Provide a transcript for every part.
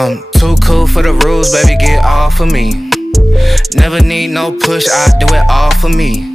I'm too cool for the rules, baby, get off of me. Never need no push, I do it all for me.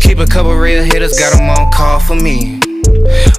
Keep a couple real hitters, got them on call for me.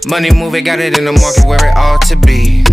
Money moving, got it in the market where it ought to be.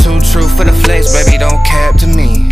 Too true for the flex, baby, don't cap to me.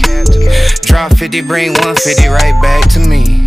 Drop 50, bring 150 right back to me.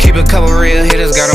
Keep a couple real hitters, got them